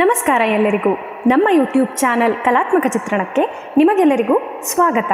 ನಮಸ್ಕಾರ ಎಲ್ಲರಿಗೂ. ನಮ್ಮ ಯೂಟ್ಯೂಬ್ ಚಾನಲ್ ಕಲಾತ್ಮಕ ಚಿತ್ರಣಕ್ಕೆ ನಿಮಗೆಲ್ಲರಿಗೂ ಸ್ವಾಗತ.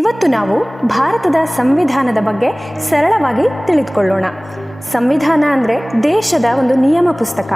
ಇವತ್ತು ನಾವು ಭಾರತದ ಸಂವಿಧಾನದ ಬಗ್ಗೆ ಸರಳವಾಗಿ ತಿಳಿದುಕೊಳ್ಳೋಣ. ಸಂವಿಧಾನ ಅಂದರೆ ದೇಶದ ಒಂದು ನಿಯಮ ಪುಸ್ತಕ.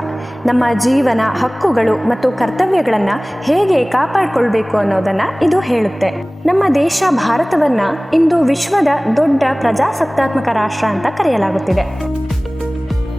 ನಮ್ಮ ಜೀವನ, ಹಕ್ಕುಗಳು ಮತ್ತು ಕರ್ತವ್ಯಗಳನ್ನು ಹೇಗೆ ಕಾಪಾಡಿಕೊಳ್ಬೇಕು ಅನ್ನೋದನ್ನು ಇದು ಹೇಳುತ್ತೆ. ನಮ್ಮ ದೇಶ ಭಾರತವನ್ನು ಇಂದು ವಿಶ್ವದ ದೊಡ್ಡ ಪ್ರಜಾಸತ್ತಾತ್ಮಕ ರಾಷ್ಟ್ರ ಅಂತ ಕರೆಯಲಾಗುತ್ತಿದೆ.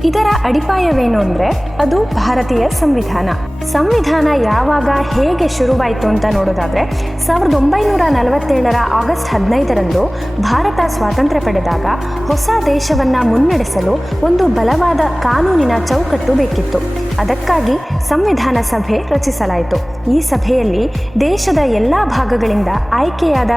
ಇದರ ಅಡಿಪಾಯವೇನು ಅಂದರೆ ಅದು ಭಾರತೀಯ ಸಂವಿಧಾನ. ಸಂವಿಧಾನ ಯಾವಾಗ ಹೇಗೆ ಶುರುವಾಯಿತು ಅಂತ ನೋಡೋದಾದ್ರೆ ಸಾವಿರದ ಒಂಬೈನೂರ ನಲವತ್ತೇಳರ ಆಗಸ್ಟ್ ಹದಿನೈದರಂದು ಭಾರತ ಸ್ವಾತಂತ್ರ್ಯ ಪಡೆದಾಗ ಹೊಸ ದೇಶವನ್ನು ಮುನ್ನಡೆಸಲು ಒಂದು ಬಲವಾದ ಕಾನೂನಿನ ಚೌಕಟ್ಟು ಬೇಕಿತ್ತು. ಅದಕ್ಕಾಗಿ ಸಂವಿಧಾನ ಸಭೆ ರಚಿಸಲಾಯಿತು. ಈ ಸಭೆಯಲ್ಲಿ ದೇಶದ ಎಲ್ಲ ಭಾಗಗಳಿಂದ ಆಯ್ಕೆಯಾದ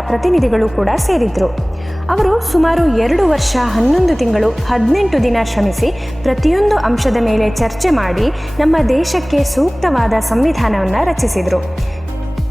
ಪ್ರತಿನಿಧಿಗಳು ಕೂಡ ಸೇರಿದ್ರು. ಅವರು ಸುಮಾರು ಎರಡು ವರ್ಷ ಹನ್ನೊಂದು ತಿಂಗಳು ಹದಿನೆಂಟು ದಿನ ಶ್ರಮಿಸಿ ಪ್ರತಿಯೊಂದು ಅಂಶದ ಮೇಲೆ ಚರ್ಚೆ ಮಾಡಿ ನಮ್ಮ ದೇಶಕ್ಕೆ ಸೂಕ್ತವಾದ ಸಂವಿಧಾನವನ್ನು ರಚಿಸಿದರು.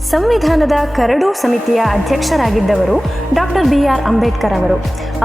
ಸಂವಿಧಾನದ ಕರಡು ಸಮಿತಿಯ ಅಧ್ಯಕ್ಷರಾಗಿದ್ದವರು ಡಾಕ್ಟರ್ ಬಿ ಆರ್ ಅಂಬೇಡ್ಕರ್ ಅವರು.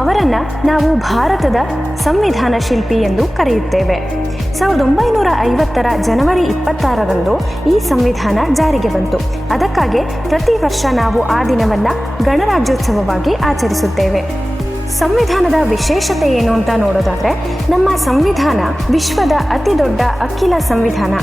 ಅವರನ್ನು ನಾವು ಭಾರತದ ಸಂವಿಧಾನ ಶಿಲ್ಪಿ ಎಂದು ಕರೆಯುತ್ತೇವೆ. ಸಾವಿರದ ಒಂಬೈನೂರ ಐವತ್ತರ ಜನವರಿ ಇಪ್ಪತ್ತಾರರಂದು ಈ ಸಂವಿಧಾನ ಜಾರಿಗೆ ಬಂತು. ಅದಕ್ಕಾಗಿ ಪ್ರತಿ ವರ್ಷ ನಾವು ಆ ದಿನವನ್ನು ಗಣರಾಜ್ಯೋತ್ಸವವಾಗಿ ಆಚರಿಸುತ್ತೇವೆ. ಸಂವಿಧಾನದ ವಿಶೇಷತೆ ಏನು ಅಂತ ನೋಡೋದಾದರೆ, ನಮ್ಮ ಸಂವಿಧಾನ ವಿಶ್ವದ ಅತಿ ದೊಡ್ಡ ಅಖಿಲ ಸಂವಿಧಾನ.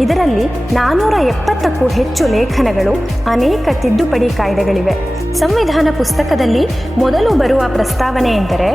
ಇದರಲ್ಲಿ ನಾನ್ನೂರ ಎಪ್ಪತ್ತಕ್ಕೂ ಹೆಚ್ಚು ಲೇಖನಗಳು ಅನೇಕ ತಿದ್ದುಪಡಿ ಕಾಯ್ದೆಗಳಿವೆ. ಸಂವಿಧಾನ ಪುಸ್ತಕದಲ್ಲಿ ಮೊದಲು ಬರುವ ಪ್ರಸ್ತಾವನೆ ಎಂದರೆ,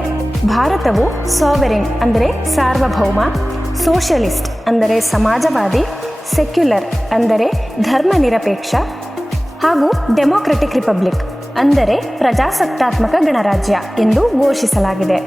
ಭಾರತವು ಸಾವೆರಿನ್ ಅಂದರೆ ಸಾರ್ವಭೌಮ ಸೋಷಲಿಸ್ಟ್ ಅಂದರೆ ಸಮಾಜವಾದಿ ಸೆಕ್ಯುಲರ್ ಅಂದರೆ ಧರ್ಮ ನಿರಪೇಕ್ಷ ಹಾಗೂ ಡೆಮೋಕ್ರೆಟಿಕ್ ರಿಪಬ್ಲಿಕ್ ಅಂದರೆ ಪ್ರಜಾಸತ್ತಾತ್ಮಕ ಗಣರಾಜ್ಯ ಎಂದು ಘೋಷಿಸಲಾಗಿದೆ.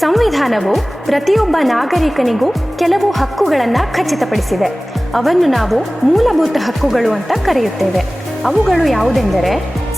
ಸಂವಿಧಾನವು ಪ್ರತಿಯೊಬ್ಬ ನಾಗರಿಕನಿಗೂ ಕೆಲವು ಹಕ್ಕುಗಳನ್ನು ಖಚಿತಪಡಿಸಿದೆ. ಅವನ್ನು ನಾವು ಮೂಲಭೂತ ಹಕ್ಕುಗಳು ಅಂತ ಕರೆಯುತ್ತೇವೆ. ಅವುಗಳು ಯಾವುದೆಂದರೆ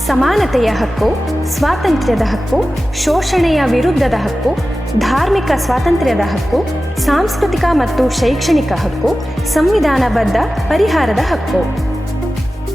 ಸಮಾನತೆಯ ಹಕ್ಕು, ಸ್ವಾತಂತ್ರ್ಯದ ಹಕ್ಕು, ಶೋಷಣೆಯ ವಿರುದ್ಧದ ಹಕ್ಕು, ಧಾರ್ಮಿಕ ಸ್ವಾತಂತ್ರ್ಯದ ಹಕ್ಕು, ಸಾಂಸ್ಕೃತಿಕ ಮತ್ತು ಶೈಕ್ಷಣಿಕ ಹಕ್ಕು, ಸಂವಿಧಾನಬದ್ಧ ಪರಿಹಾರದ ಹಕ್ಕು.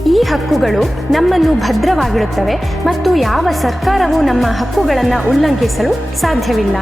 ಈ ಹಕ್ಕುಗಳು ನಮ್ಮನ್ನು ಭದ್ರವಾಗಿಡುತ್ತವೆ ಮತ್ತು ಯಾವ ಸರ್ಕಾರವೂ ನಮ್ಮ ಹಕ್ಕುಗಳನ್ನು ಉಲ್ಲಂಘಿಸಲು ಸಾಧ್ಯವಿಲ್ಲ.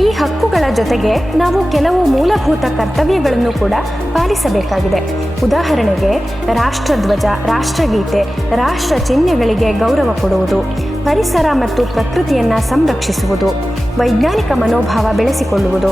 ಈ ಹಕ್ಕುಗಳ ಜೊತೆಗೆ ನಾವು ಕೆಲವು ಮೂಲಭೂತ ಕರ್ತವ್ಯಗಳನ್ನು ಕೂಡ ಪಾಲಿಸಬೇಕಾಗಿದೆ. ಉದಾಹರಣೆಗೆ, ರಾಷ್ಟ್ರಧ್ವಜ, ರಾಷ್ಟ್ರಗೀತೆ, ರಾಷ್ಟ್ರ ಚಿಹ್ನೆಗಳಿಗೆ ಗೌರವ ಕೊಡುವುದು, ಪರಿಸರ ಮತ್ತು ಪ್ರಕೃತಿಯನ್ನು ಸಂರಕ್ಷಿಸುವುದು, ವೈಜ್ಞಾನಿಕ ಮನೋಭಾವ ಬೆಳೆಸಿಕೊಳ್ಳುವುದು,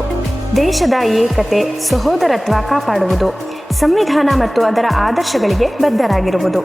ದೇಶದ ಏಕತೆ, ಸಹೋದರತ್ವ ಕಾಪಾಡುವುದು ಸಂವಿಧಾನ ಮತ್ತು ಅದರ ಆದರ್ಶಗಳಿಗೆ ಬದ್ಧರಾಗಿರುವುದು.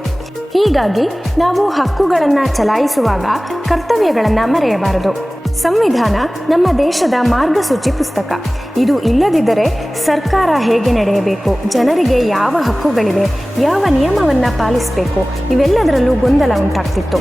ಹೀಗಾಗಿ ನಾವು ಹಕ್ಕುಗಳನ್ನು ಚಲಾಯಿಸುವಾಗ ಕರ್ತವ್ಯಗಳನ್ನು ಮರೆಯಬಾರದು. ಸಂವಿಧಾನ ನಮ್ಮ ದೇಶದ ಮಾರ್ಗಸೂಚಿ ಪುಸ್ತಕ. ಇದು ಇಲ್ಲದಿದ್ದರೆ ಸರ್ಕಾರ ಹೇಗೆ ನಡೆಯಬೇಕು? ಜನರಿಗೆ ಯಾವ ಹಕ್ಕುಗಳಿವೆ? ಯಾವ ನಿಯಮವನ್ನು ಪಾಲಿಸಬೇಕು? ಇವೆಲ್ಲದರಲ್ಲೂ ಗೊಂದಲ ಉಂಟಾಗ್ತಿತ್ತು.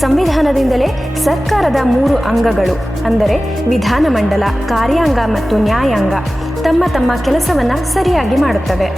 ಸಂವಿಧಾನದಿಂದಲೇ ಸರ್ಕಾರದ ಮೂರು ಅಂಗಗಳು, ಅಂದರೆ ವಿಧಾನಮಂಡಲ, ಕಾರ್ಯಾಂಗ ಮತ್ತು ನ್ಯಾಯಾಂಗ. ತಮ್ಮ ತಮ್ಮ ಕೆಲಸವನ್ನು ಸರಿಯಾಗಿ ಮಾಡುತ್ತವೆ.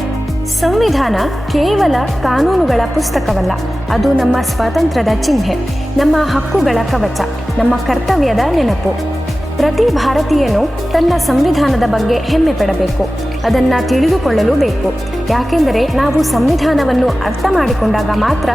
ಸಂವಿಧಾನ ಕೇವಲ ಕಾನೂನುಗಳ ಪುಸ್ತಕವಲ್ಲ, ಅದು ನಮ್ಮ ಸ್ವಾತಂತ್ರ್ಯದ ಚಿಹ್ನೆ, ನಮ್ಮ ಹಕ್ಕುಗಳ ಕವಚ, ನಮ್ಮ ಕರ್ತವ್ಯದ ನೆನಪು. ಪ್ರತಿ ಭಾರತೀಯನು ತನ್ನ ಸಂವಿಧಾನದ ಬಗ್ಗೆ ಹೆಮ್ಮೆ ಪಡಬೇಕು, ಅದನ್ನು ತಿಳಿದುಕೊಳ್ಳಲು ಬೇಕು. ಯಾಕೆಂದರೆ ನಾವು ಸಂವಿಧಾನವನ್ನು ಅರ್ಥ ಮಾಡಿಕೊಂಡಾಗ ಮಾತ್ರ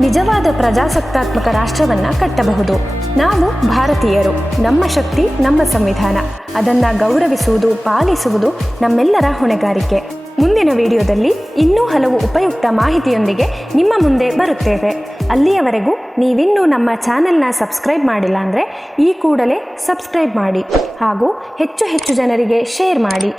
ನಿಜವಾದ ಪ್ರಜಾಸತ್ತಾತ್ಮಕ ರಾಷ್ಟ್ರವನ್ನ ಕಟ್ಟಬಹುದು. ನಾವು ಭಾರತೀಯರು. ನಮ್ಮ ಶಕ್ತಿ, ನಮ್ಮ ಸಂವಿಧಾನ. ಅದನ್ನ ಗೌರವಿಸುವುದು, ಪಾಲಿಸುವುದು ನಮ್ಮೆಲ್ಲರ ಹೊಣೆಗಾರಿಕೆ. ಮುಂದಿನ ವಿಡಿಯೋದಲ್ಲಿ ಇನ್ನೂ ಹಲವು ಉಪಯುಕ್ತ ಮಾಹಿತಿಯೊಂದಿಗೆ ನಿಮ್ಮ ಮುಂದೆ ಬರುತ್ತೇವೆ. ಅಲ್ಲಿಯವರೆಗೂ ನೀವಿನ್ನೂ ನಮ್ಮ ಚಾನೆಲ್ನ ಸಬ್ಸ್ಕ್ರೈಬ್ ಮಾಡಿಲ್ಲ ಅಂದರೆ ಈ ಕೂಡಲೇ ಸಬ್ಸ್ಕ್ರೈಬ್ ಮಾಡಿ ಹಾಗೂ ಹೆಚ್ಚು ಹೆಚ್ಚು ಜನರಿಗೆ ಶೇರ್ ಮಾಡಿ.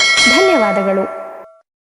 ಧನ್ಯವಾದಗಳು.